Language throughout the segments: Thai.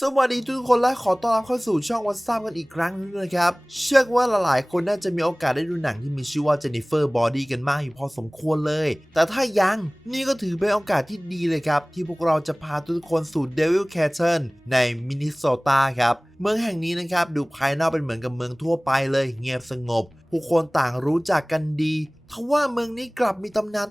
สวัสดีทุกคนและขอต้อนรับเข้าสู่ช่องวัทซับกันอีกครั้งหนึงนะครับ เชื่อว่าหลายๆ คนน่าจะมีโอกาสได้ดูหนังที่มีชื่อว่า Jennifer Body กันมากอยู่พอสมควรเลย แต่ถ้ายังนี่ก็ถือเป็นโอกาสที่ดีเลยครับ ที่พวกเราจะพาทุกคนสู่ Devil Canyon ในมินนิโซตาครับ เมืองแห่งนี้นะครับดูภายนอกเป็นเหมือนกับเมืองทั่วไปเลย เงียบสงบ ผู้คนต่างรู้จักกันดีทว่าเมืองนี้กลับมีตำนาน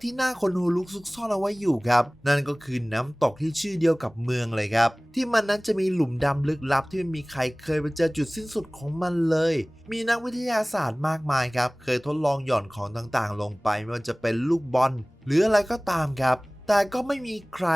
ที่น่าขนหัวลุกซุกซ่อนเอาไว้อยู่ครับ นั่นก็คือน้ำตกที่ชื่อเดียวกับเมืองเลยครับ ที่มันนั้นจะมีหลุมดำลึกลับที่ไม่มีใครเคยไปเจอจุดสิ้นสุดของมันเลย มีนักวิทยาศาสตร์มากมายครับ เคยทดลองหย่อนของต่างๆ ลงไปไม่ว่าจะเป็นลูกบอลหรืออะไรก็ตามครับ แต่ก็ไม่มีใคร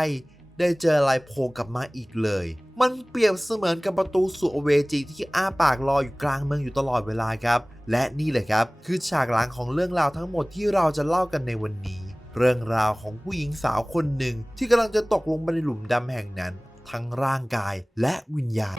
ได้เจอลายโพกลับมาอีกเลย มันเปรียบเสมือนกับประตูสู่อเวจีที่อ้าปากรออยู่กลางเมืองอยู่ตลอดเวลาครับ และนี่แหละครับ คือฉากหลังของเรื่องราวทั้งหมดที่เราจะเล่ากันในวันนี้ เรื่องราวของผู้หญิงสาวคนหนึ่งที่กำลังจะตกลงไปในหลุมดำแห่งนั้น ทั้งร่างกายและวิญญาณ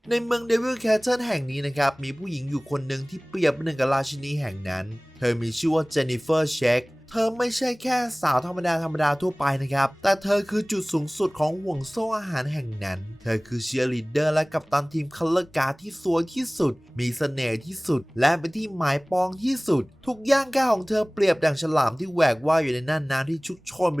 ในเมืองเดวิลแคทเทิลแห่งนี้นะครับ มีผู้หญิงอยู่คนหนึ่งที่เปรียบเป็นหนึ่งกับราชินีแห่งนั้น เธอมีชื่อว่าเจนนิเฟอร์เชคเธอไม่ใช่แค่สาวธรรมดาธรรมดาทั่วไปนะครับ แต่เธอคือจุดสูงสุดของห่วงโซ่อาหารแห่งนั้น เธอคือเชียร์ลีดเดอร์และกัปตันทีมคัลเลอร์การ์ที่สวยที่สุด มีเสน่ห์ที่สุด และเป็นที่หมายปองที่สุด ทุกย่างก้าวของเธอเปรียบดังฉลามที่แหวกว่ายอยู่ในน่านน้ำที่ชุกชนไป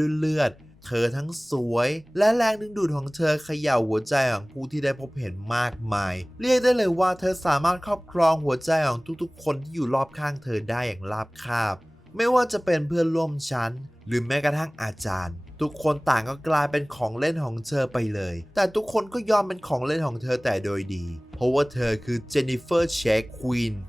ด้วยเลือด เธอทั้งสวย และแรงดึงดูดของเธอเขย่าหัวใจของผู้ที่ได้พบเห็นมากมาย เรียกได้เลยว่าเธอสามารถครอบครองหัวใจของทุกๆ คนที่อยู่รอบข้างเธอได้อย่างราบคาบ ไม่ว่าจะเป็นเพื่อนร่วมชั้น หรือแม้กระทั่งอาจารย์ ทุกคนต่างก็กลายเป็นของเล่นของเธอไปเลย แต่ทุกคนก็ยอมเป็นของเล่นของเธอแต่โดยดี เพราะว่าเธอคือเจนนิเฟอร์เชคควีน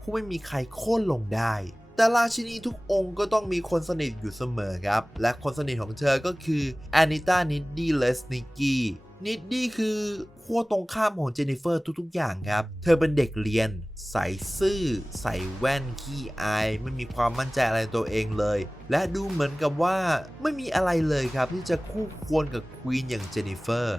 ผู้ไม่มีใครโค่นลงได้ แต่ราชินีทุกองค์ก็ต้องมีคนสนิทอยู่เสมอครับ และคนสนิทของเธอก็คือแอนิต้านิดดี้เลสนิกกี้นิดดี้คือขั้วตรงข้ามของเจนนิเฟอร์ทุกๆ อย่างครับ เธอเป็นเด็กเรียน ใส่ซื่อ ใส่แว่นขี้อาย ไม่มีความมั่นใจอะไรตัวเองเลย และดูเหมือนกับว่าไม่มีอะไรเลยครับที่จะคู่ควรกับควีนอย่างเจนนิเฟอร์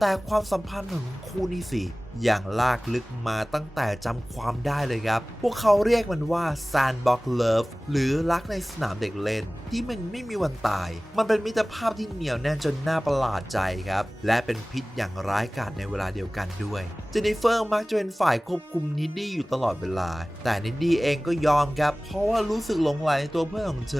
แต่ความสัมพันธ์ของทั้งคู่นี่สิอย่างลากลึกมาตั้งแต่จำความได้เลยครับ พวกเขาเรียกมันว่า Sandbox Love หรือรักในสนามเด็กเล่น ที่มันไม่มีวันตาย มันเป็นมิตรภาพที่เหนียวแน่นจนน่าประหลาดใจครับ และเป็นพิษอย่างร้ายกาจในเวลาเดียวกันด้วย เจนนิเฟอร์มักจะเป็นฝ่ายควบคุมนิดดี้อยู่ตลอดเวลา แต่นิดดี้เองก็ยอมครับ เพราะว่ารู้สึกหลงใหลในตัวเพื่อนของเธ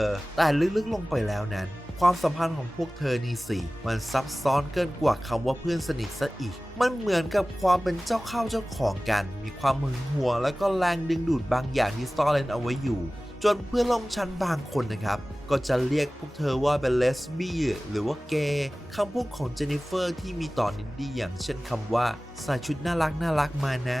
อ แต่ลึกๆลงไปแล้วนั้น ความสัมพันธ์ของพวกเธอนี่สิมันซับซ้อนเกินกว่าคำว่าเพื่อนสนิทซะอีก มันเหมือนกับความเป็นเจ้าเข้าเจ้าของกัน มีความหึงหวงและก็แรงดึงดูดบางอย่างที่ซ่อนเร้นเอาไว้อยู่ จนเพื่อนร่วมชั้นบางคนนะครับ ก็จะเรียกพวกเธอว่าเป็นเลสบี้หรือว่าเกย์คำพูดของเจนนิเฟอร์ที่มีต่อนิดดี้อย่างเช่นคำว่าใส่ชุดน่ารักน่ารักมานะ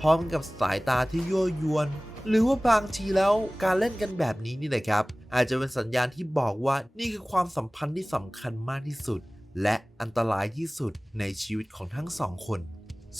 พร้อมกับสายตาที่ยั่วยวน หรือว่าบางทีแล้วการเล่นกันแบบนี้นี่แหละครับ อาจจะเป็นสัญญาณที่บอกว่านี่คือความสัมพันธ์ที่สำคัญมากที่สุด และอันตรายที่สุดในชีวิตของทั้งสองคน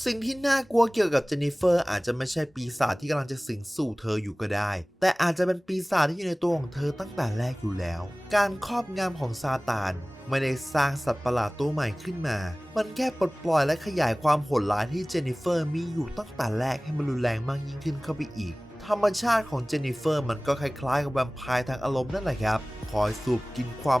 สิ่งที่น่ากลัวเกี่ยวกับเจนนิเฟอร์อาจจะไม่ใช่ปีศาจที่กำลังจะสิงสู่เธออยู่ก็ได้ แต่อาจจะเป็นปีศาจที่อยู่ในตัวของเธอตั้งแต่แรกอยู่แล้ว การครอบงำของซาตาน ไม่ได้สร้างสัตว์ประหลาดตัวใหม่ขึ้นมา มันแค่ปลดปล่อยและขยายความโหดร้ายที่เจนนิเฟอร์มีอยู่ตั้งแต่แรกให้มันรุนแรงมากยิ่งขึ้นเข้าไปอีก ธรรมชาติของเจนนิเฟอร์มันก็คล้ายๆกับแวมไพร์ทางอารมณ์นั่นแหละครับ คอยสูบกินความ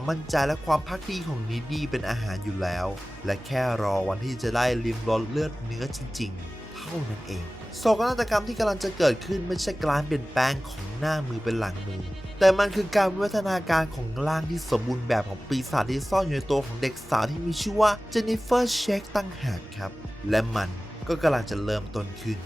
มั่นใจและความพักดีของนิดดี้เป็นอาหารอยู่แล้ว และแค่รอวันที่จะได้ลิมรสเลือดเนื้อจริงๆ เท่านั้นเอง โศกนาฏกรรมที่กำลังจะเกิดขึ้นไม่ใช่การเปลี่ยนแปลงของหน้ามือเป็นหลังมือ แต่มันคือการวิวัฒนาการของร่างที่สมบูรณ์แบบของปีศาจที่ซ่อนอยู่ในตัวของเด็กสาวที่มีชื่อว่าเจนนิเฟอร์เชคตั้งหากครับ และมันก็กำลังจะเริ่มต้นขึ้น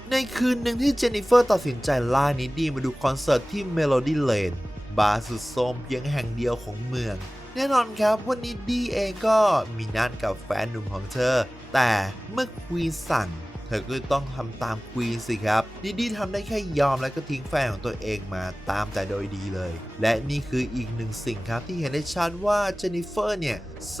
ในคืนหนึ่งที่เจนนิเฟอร์ตัดสินใจล่านิดดี้มาดูคอนเสิร์ตที่เมโลดี้เลนบาร์สุดโทมเพียงแห่งเดียวของเมือง แน่นอนครับว่านิดดี้เองก็มีนัดกับแฟนหนุ่มของเธอ แต่เมื่อควีนสั่ง เธอก็ต้องทำตามควีนสิครับนิดดี้ทำได้แค่ยอมและก็ทิ้งแฟนของตัวเองมาตามแต่โดยดีเลย และนี่คืออีกหนึ่งสิ่งครับที่เห็นได้ชัดว่าเจนนิเฟอร์เนี่ย ส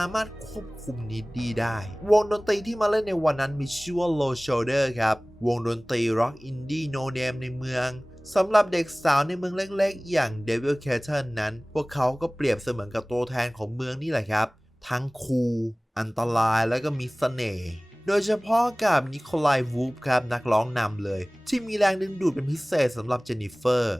ามารถควบคุมนิดดี้ได้ วงดนตรีที่มาเล่นในวันนั้นมีชื่อว่า Low Shoulder ครับ วงดนตรีร็อกอินดี้โนเนมในเมืองสำหรับเด็กสาวในเมืองเล็ก ๆ อย่างเดวิลเคเทนนั้น พวกเขาก็เปรียบเสมือนกับตัวแทนของเมืองนี่แหละครับ ทั้งคูลอันตรายและก็มีเสน่ห์ โดยเฉพาะกับนิโคลายวูฟครับนักร้องนำเลย ที่มีแรงดึงดูดเป็นพิเศษสำหรับเจนนิเฟอร์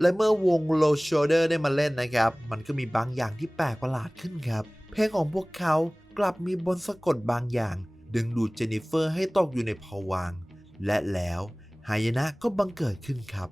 และเมื่อวงโลชเชอร์ได้มาเล่นนะครับ มันก็มีบางอย่างที่แปลกประหลาดขึ้นครับ เพลงของพวกเขากลับมีบนสะกดบางอย่าง ดึงดูดเจนนิเฟอร์ให้ตกอยู่ในภวังค์และแล้วหายนะก็บังเกิดขึ้นครับ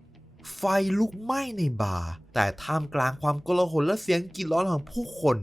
ไฟลุกไหม้ในบาร์ แต่ท่ามกลางความโกลาหลและเสียงกรีดร้องของผู้คน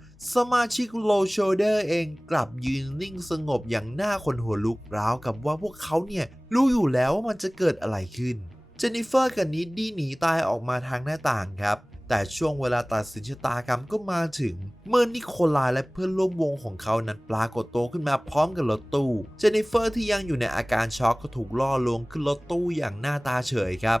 สมาชิก Low Shoulder เองกลับยืนนิ่งสงบอย่างหน้าคนหัวลุกราวกับว่าพวกเขาเนี่ย รู้อยู่แล้วว่ามันจะเกิดอะไรขึ้น เจนนิเฟอร์กับนิดดี้หนีตายออกมาทางหน้าต่างครับแต่ช่วงเวลาตัดสินชะตากรรมก็มาถึง เมื่อนิโคลายและเพื่อนร่วมวงของเขานั้นปรากฏตัวขึ้นมาพร้อมกับรถตู้ เจนนิเฟอร์ที่ยังอยู่ในอาการช็อกก็ถูกล่อลวงขึ้นรถตู้อย่างหน้าตาเฉยครับ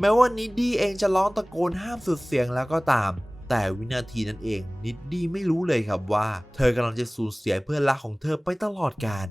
แม้ว่านิดดี้เองจะร้องตะโกนห้ามสุดเสียงแล้วก็ตาม แต่วินาทีนั้นเองนิดดี้ไม่รู้เลยครับว่า เธอกำลังจะสูญเสียเพื่อนรักของเธอไปตลอดกาล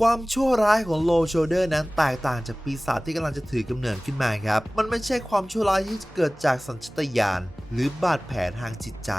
ความชั่วร้ายของโลโชเดอร์นั้นแตกต่างจากปีศาจที่กำลังจะถือกำเนิดขึ้นมาครับ มันไม่ใช่ความชั่วร้ายที่เกิดจากสัญชตาตญาณหรือบาดแผลทางจิตใจ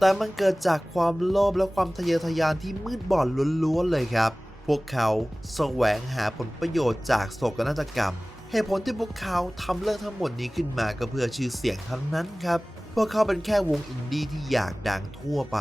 แต่มันเกิดจากความโลภและความทะเยอทะยานที่มืดบอดล้วนๆเลยครับ พวกเขาแสวงหาผลประโยชน์จากโศกนาฏกรรม เหตุผลที่พวกเขาทำเรื่องทั้งหมดนี้ขึ้นมาก็เพื่อชื่อเสียงทั้งนั้นครับ พวกเขาเป็นแค่วงอินดี้ที่อยากดังทั่วไป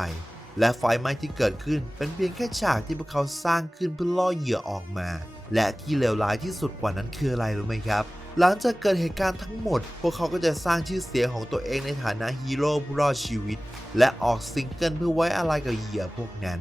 และไฟไหม้ที่เกิดขึ้นเป็นเพียงแค่ฉากที่พวกเขาสร้างขึ้นเพื่อล่อเหยื่อออกมา และที่เลวร้ายที่สุดกว่านั้นคืออะไรรู้ไหมครับ หลังจากเกิดเหตุการณ์ทั้งหมด พวกเขาก็จะสร้างชื่อเสียงของตัวเองในฐานะฮีโร่ผู้รอดชีวิต และออกซิงเกิลเพื่อไว้อะไรกับเหยื่อพวกนั้น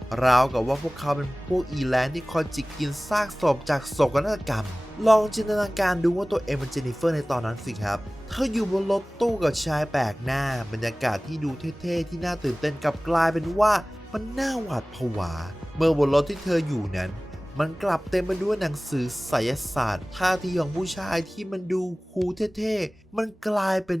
ราวกับว่าพวกเขาเป็นพวกอีแลนด์ที่คอยจิกกินซากศพจากโศกนาฏกรรม ลองจินตนาการดูว่าตัวเองเป็นเจนนิเฟอร์ในตอนนั้นสิครับ เธออยู่บนรถตู้กับชายแปลกหน้า บรรยากาศที่ดูเท่ๆที่น่าตื่นเต้นกลับกลายเป็นว่ามันน่าหวาดผวา เมื่อบนรถที่เธออยู่นั้น มันกลับเต็มไปด้วยหนังสือไสยศาสตร์ท่าทีของผู้ชายที่มันดูคูลเท่ๆมันกลายเป็น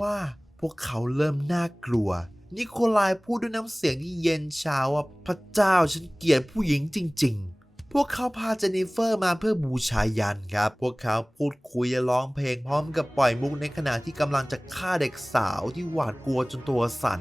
ว่า พวกเขาเริ่มน่ากลัว นิโคลายพูดด้วยน้ำเสียงที่เย็นชาว่าพระเจ้าฉันเกลียดผู้หญิงจริง ๆ พวกเขาพาเจนนิเฟอร์มาเพื่อบูชายันครับ พวกเขาพูดคุยและร้องเพลงพร้อมกับปล่อยมุกในขณะที่กำลังจะฆ่าเด็กสาวที่หวาดกลัวจนตัวสั่น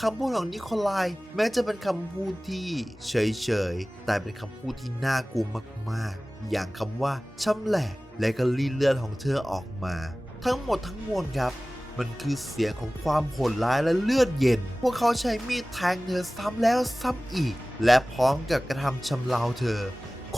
คำพูดของนิโคลายแม้จะเป็นคำพูดที่เฉยๆ แต่เป็นคำพูดที่น่ากลัวมากๆ อย่างคำว่าช่ำแหลกและก็ลีดเลือดของเธอออกมา ทั้งหมดทั้งมวลครับ มันคือเสียงของความโหดร้ายและเลือดเย็น พวกเขาใช้มีดแทงเธอซ้ำแล้วซ้ำอีก และพร้อมกับกระทำชำเราเธอ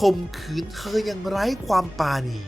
ข่มขืนเธออย่างไร้ความปราณี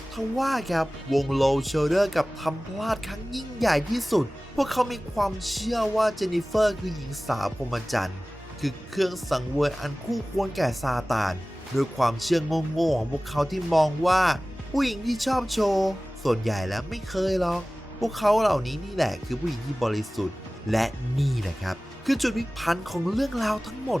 ทว่าครับวงโลโชเดอร์กับทำพลาดครั้งยิ่งใหญ่ที่สุด พวกเขามีความเชื่อว่าเจนนิเฟอร์คือหญิงสาวพรหมจรรย์คือเครื่องสังเวยอันคู่ควรแก่ซาตานด้วยความเชื่อโง่ๆของพวกเขาที่มองว่า ผู้หญิงที่ชอบโชว์ ส่วนใหญ่แล้วไม่เคยหรอก พวกเขาเหล่านี้นี่แหละคือผู้หญิงที่บริสุทธิ์และนี่แหละครับ คือจุดพลิกผันของเรื่องราวทั้งหมด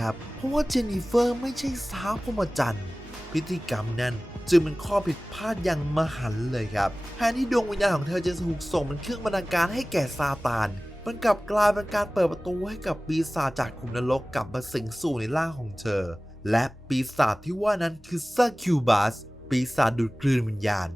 ครับ เพราะว่าเจนนิเฟอร์ไม่ใช่สาวพรหมจรรย์พฤติกรรมนั้นจึงเป็นข้อผิดพลาดอย่างมหันเลยครับแทนที่ดวงวิญญาณของเธอจะถูกส่งเป็นเครื่องบรรณาการให้แก่ซาตาน มันกลับกลายเป็นการเปิดประตูให้กับปีศาจจากขุมนรกกลับมาสิงสู่ในร่างของเธอ และปีศาจที่ว่านั้นคือซาคิวบัสปีศาจดูดกลืนวิญญาณ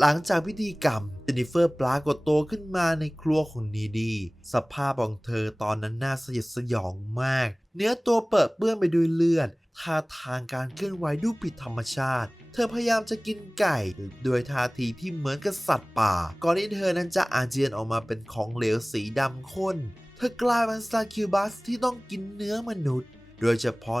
หลังจากพิธีกรรมเจนนิเฟอร์ปรากฏตัวขึ้นมาในครัวของนีดี สภาพของเธอตอนนั้นน่าสยดสยองมาก เนื้อตัวเปิดเปื้อนไปด้วยเลือดท่าทางการเคลื่อนไหวดูผิดธรรมชาติ เธอพยายามจะกินไก่โดยท่าทีที่เหมือนกับสัตว์ป่า ก่อนที่เธอนั้นจะอาเจียนออกมาเป็นของเหลวสีดำข้น เธอกลายเป็นซาคิวบัสที่ต้องกินเนื้อมนุษย์ โดยเฉพาะ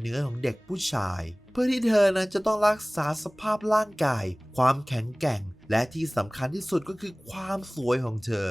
เนื้อของเด็กผู้ชาย เพื่อที่เธอนั้นจะต้องรักษาสภาพร่างกาย ความแข็งแกร่ง และที่สำคัญที่สุดก็คือความสวยของเธอ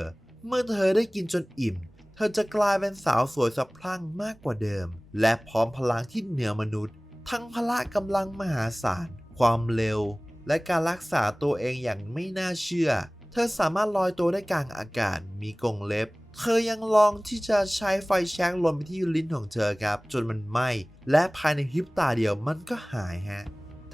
เมื่อเธอได้กินจนอิ่ม เธอจะกลายเป็นสาวสวยสะพรั่งมากกว่าเดิม และพร้อมพลังที่เหนือมนุษย์ ทั้งพละกำลังมหาศาล ความเร็ว และการรักษาตัวเองอย่างไม่น่าเชื่อ เธอสามารถลอยตัวได้กลางอากาศ มีกรงเล็บ เธอยังลองที่จะใช้ไฟแช็กลนไปที่ลิ้นของเธอครับ จนมันไหม้ และภายในพริบตาเดียวมันก็หายฮะ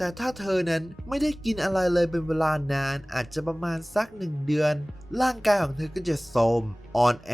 แต่ถ้าเธอนั้นไม่ได้กินอะไรเลยเป็นเวลานานอาจจะประมาณสักหนึ่งเดือน ร่างกายของเธอก็จะโทรมอ่อนแอ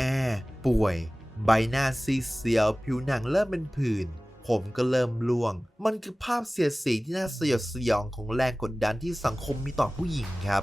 ป่วย ใบหน้าซีเซียว ผิวหนังเริ่มเป็นผื่นผมก็เริ่มร่วง มันคือภาพเสียดสีที่น่าสยดสยองของแรงกดดันที่สังคมมีต่อผู้หญิงครับ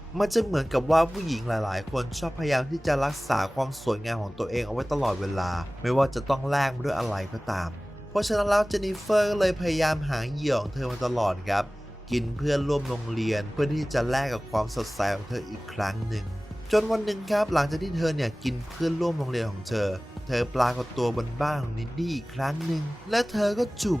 มันจะเหมือนกับว่าผู้หญิงหลาย ๆ คนชอบพยายามที่จะรักษาความสวยงามของตัวเองเอาไว้ตลอดเวลา ไม่ว่าจะต้องแลกมาด้วยอะไรก็ตาม เพราะฉะนั้นแล้วเจนนิเฟอร์ก็เลยพยายามหาเหยื่อของเธอมาตลอดครับ กินเพื่อนร่วมโรงเรียนเพื่อที่จะแลกกับความสดใสของเธออีกครั้งหนึ่งจนวันหนึ่งครับหลังจากที่เธอเนี่ยกินเพื่อนร่วมโรงเรียนของเธอ เธอปรากฏตัวบนบ้านของนิดดี้อีกครั้งหนึ่งและเธอก็จูบ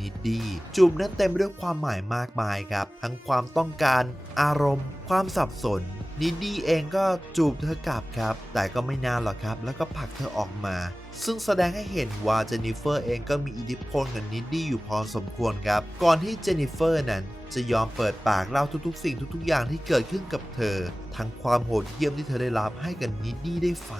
นิดดี้จูบนั้นเต็มไปด้วยความหมายมากมายครับ ทั้งความต้องการอารมณ์ ความสับสน นิดดี้เองก็จูบเธอกลับครับ แต่ก็ไม่นานหรอกครับ แล้วก็ผลักเธอออกมา ซึ่งแสดงให้เห็นว่าเจนนิเฟอร์เองก็มีอิทธิพลกับนิดดี้อยู่พอสมควรครับ ก่อนที่เจนนิเฟอร์นั้นจะยอมเปิดปากเล่าทุกๆ สิ่งทุกๆอย่างที่เกิดขึ้นกับเธอ ทั้งความโหดเยี่ยมที่เธอได้รับให้กับนิดดี้ได้ฟั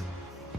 ง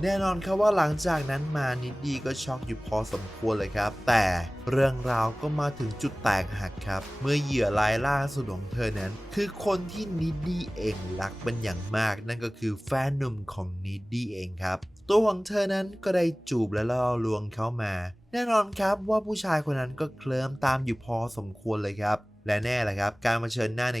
แน่นอนครับว่าหลังจากนั้นมานิดดี้ก็ช็อกอยู่พอสมควรเลยครับ แต่เรื่องราวก็มาถึงจุดแตกหักครับ เมื่อเหยื่อรายล่าสุดของเธอนั้น คือคนที่นิดดี้เองรักเป็นอย่างมาก นั่นก็คือแฟนหนุ่มของนิดดี้เองครับตัวของเธอนั้นก็ได้จูบและล่อลวงเขามา แน่นอนครับว่าผู้ชายคนนั้นก็เคลิ้มตามอยู่พอสมควรเลยครับ และแน่แหละครับ การมาเชิญหน้าใน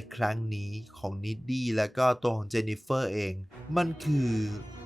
ครั้งนี้ของนิดดี้และก็ตัวของเจนนิเฟอร์เอง มันคือ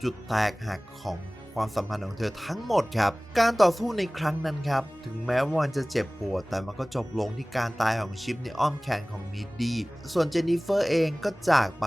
จุดแตกหักของความสัมพันธ์ของเธอทั้งหมดครับ การต่อสู้ในครั้งนั้นครับ ถึงแม้ว่ามันจะเจ็บปวด แต่มันก็จบลงที่การตายของชิปในอ้อมแขนของนิดดี้ ส่วนเจนนิเฟอร์เองก็จากไป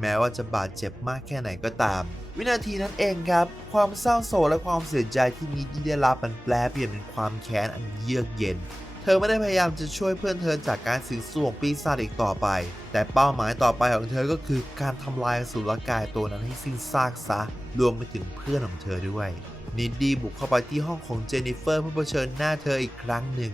แม้ว่าจะบาดเจ็บมากแค่ไหนก็ตาม วินาทีนั้นเองครับ ความเศร้าโศกและความเสียใจที่นิดดี้ได้รับมันแปลเปลี่ยนเป็นความแค้นอันเยือกเย็น เธอไม่ได้พยายามจะช่วยเพื่อนเธอจากการสิงสู่ของปีศาจอีกต่อไป แต่เป้าหมายต่อไปของเธอก็คือการทำลายสุรกายตัวนั้นให้สิ้นซากซะ รวมไปถึงเพื่อนของเธอด้วย นิดดี้บุกเข้าไปที่ห้องของเจนนิเฟอร์เพื่อเผชิญหน้าเธออีกครั้งหนึ่ง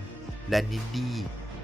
และนิดดี้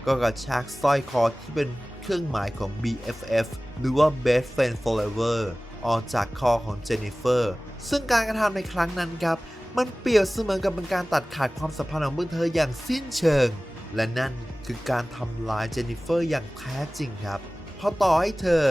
ก็กระชากสร้อยคอที่เป็นเครื่องหมายของ BFF หรือว่า Best Friend Forever ออกจากคอของเจนนิเฟอร์ ซึ่งการกระทำในครั้งนั้นครับ มันเปรียบเสมือนกับเป็นการตัดขาดความสัมพันธ์ของพวกเธออย่างสิ้นเชิง และนั่นคือการทำลายเจนนิเฟอร์อย่างแท้จริงครับ เพราะต่อให้เธอ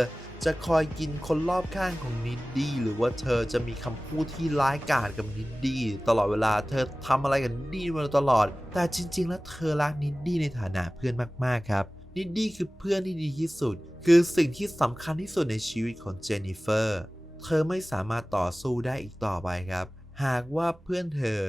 จะคอยกินคนรอบข้างของนิดดี้หรือว่าเธอจะมีคำพูดที่ร้ายกาจกับนิดดี้ตลอดเวลาเธอทำอะไรกับนิดดี้มาตลอด แต่จริง ๆ แล้วเธอรักนิดดี้ในฐานะเพื่อนมากๆครับนิดดี้คือเพื่อนที่ดีที่สุด คือสิ่งที่สำคัญที่สุดในชีวิตของเจนนิเฟอร์เธอไม่สามารถต่อสู้ได้อีกต่อไปครับ หากว่าเพื่อนเธอ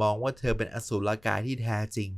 มองว่าเธอเป็นอสูรกายที่แท้จริง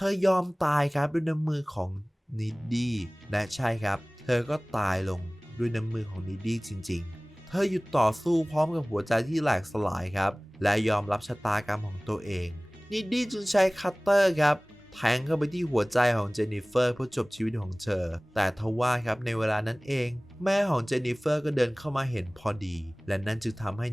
เธอยอมตายครับด้วยน้ำมือของนิดดี้และใช่ครับ เธอก็ตายลงด้วยน้ำมือของนิดดี้จริง ๆ เธอหยุดต่อสู้พร้อมกับหัวใจที่แหลกสลายครับ และยอมรับชะตากรรมของตัวเอง นิดดี้จึงใช้คัตเตอร์ครับแทงเข้าไปที่หัวใจของเจนนิเฟอร์เพื่อจบชีวิตของเธอ แต่ทว่าครับในเวลานั้นเอง แม่ของเจนนิเฟอร์ก็เดินเข้ามาเห็นพอดี และนั่นจึงทำให้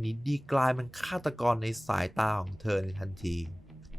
นิดดี้กลายเป็นฆาตกรในสายตาของเธอในทันที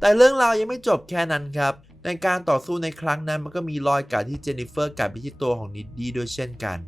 แต่เรื่องราวยังไม่จบแค่นั้นครับ ในการต่อสู้ในครั้งนั้นมันก็มีรอยกัดที่เจนนิเฟอร์กัดไปที่ตัวของนิดดี้ด้วยเช่นกัน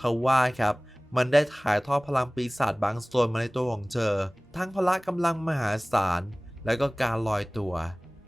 ทว่าครับ มันได้ถ่ายทอดพลังปีศาจบางส่วนมาในตัวของเธอ ทั้งพละกำลังมหาศาล และก็การลอยตัว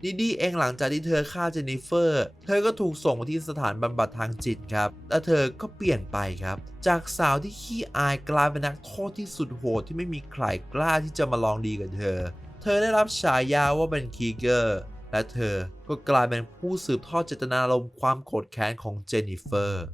นิดดี้เองหลังจากที่เธอฆ่าเจนนิเฟอร์ เธอก็ถูกส่งมาที่สถานบำบัดทางจิตครับ และเธอก็เปลี่ยนไปครับ จากสาวที่ขี้อายกลายเป็นนักโทษที่สุดโหดที่ไม่มีใครกล้าที่จะมาลองดีกับเธอ เธอได้รับฉายาว่าเป็นคีเกอร์ และเธอก็กลายเป็นผู้สืบทอดเจตนารมณ์ความโกรธแค้นของเจนนิเฟอร์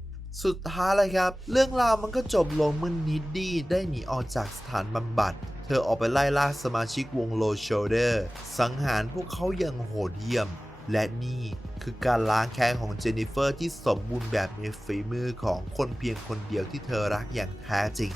สุดท้ายเลยครับ เรื่องราวมันก็จบลงเมื่อนิดดี้ได้หนีออกจากสถานบำบัด เธอออกไปไล่ล่าสมาชิกวงโลโชเดอร์สังหารพวกเขาอย่างโหดเยี่ยม และนี่คือการล้างแค้นของเจนนิเฟอร์ที่สมบูรณ์แบบในฝีมือของคนเพียงคนเดียวที่เธอรักอย่างแท้จริง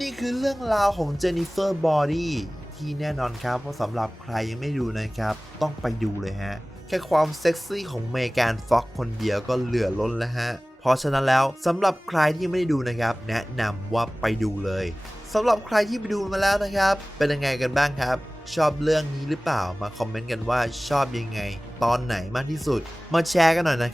นี่คือเรื่องราวของเจนนิเฟอร์บอดี้ ที่แน่นอนครับว่าสำหรับใครยังไม่ดูนะครับ ต้องไปดูเลยฮะ แค่ความเซ็กซี่ของเมแกนฟ็อกคนเดียวก็เหลือล้นแล้วฮะ เพราะฉะนั้นแล้วสำหรับใครที่ไม่ได้ดูนะครับ แนะนำว่าไปดูเลยสำหรับใครที่ไปดูมาแล้วนะครับ เป็นยังไงกันบ้างครับ ชอบเรื่องนี้หรือเปล่ามาคอมเมนต์กันว่าชอบยังไง ตอนไหนมากที่สุด มาแชร์กันหน่อยนะ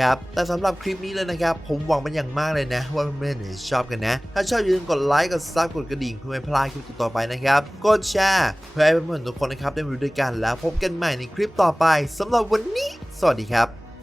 ครับ แต่สำหรับคลิปนี้เลยนะครับ ผมหวังเป็นอย่างมากเลยนะ ว่าเพื่อนๆเนี่ยชอบกันนะ ถ้าชอบอย่าลืมกดไลค์กดซับกดกระดิ่งเพื่อไม่พลาดคลิปต่อไปนะครับกดแชร์เพื่อให้เพื่อนๆทุกคนนะครับได้รู้ด้วยกันแล้วพบกันใหม่ในคลิปต่อไปสำหรับวันนี้ สวัสดีครับ